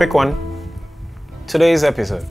quick one. Today's episode.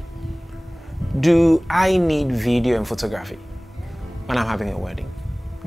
Do I need video and photography when I'm having a wedding?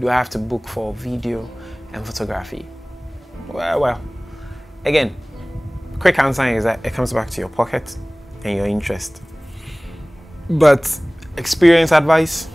Do I have to book for video and photography? Well, well, again, quick answer is that it comes back to your pocket and your interest. But experience advice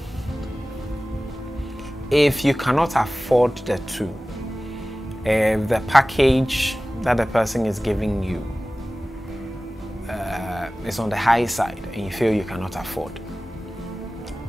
if you cannot afford the two, if the package that the person is giving you is on the high side and you feel you cannot afford,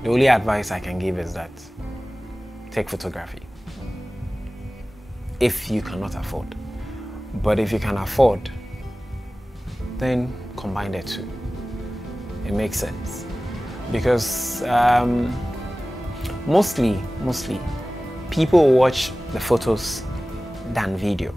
the only advice I can give is that take photography if you cannot afford. But if you can afford, then combine the two. It makes sense. Because um, mostly, mostly, people watch the photos than video.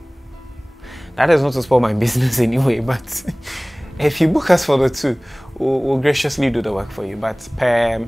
That is not to spoil my business anyway, but if you book us for the two, we'll, we'll graciously do the work for you. But per,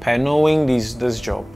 per knowing this, this job,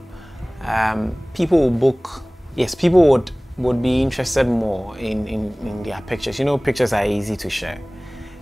um, people will book, yes, people would, would be interested more in, in, in their pictures. You know, pictures are easy to share.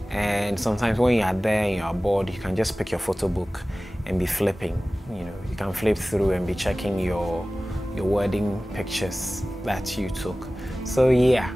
And sometimes when you are there and you are bored, you can just pick your photo book and be flipping. You know, you can flip through and be checking your your wedding pictures that you took. So yeah,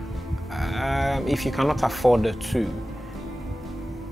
um, if you cannot afford the two,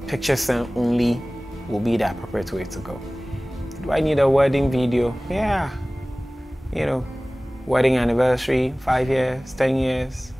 pictures only will be the appropriate way to go. Do I need a wedding video? Yeah, you know, wedding anniversary, five years, 10 years.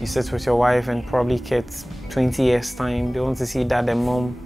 You sit with your wife and probably kids 20 years time. They want to see dad and mom.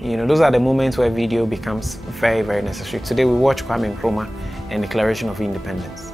You know, those are the moments where video becomes very, very necessary. Today we watch Kwame Nkrumah and Declaration of Independence.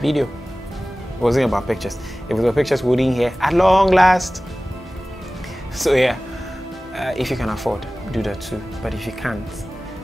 Video. It wasn't about pictures. If it was pictures, we wouldn't hear at long last. So yeah, uh, if you can afford, do that too. But if you can't,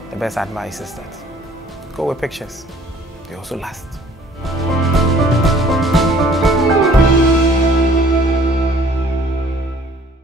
the best advice is that go with pictures. They also last.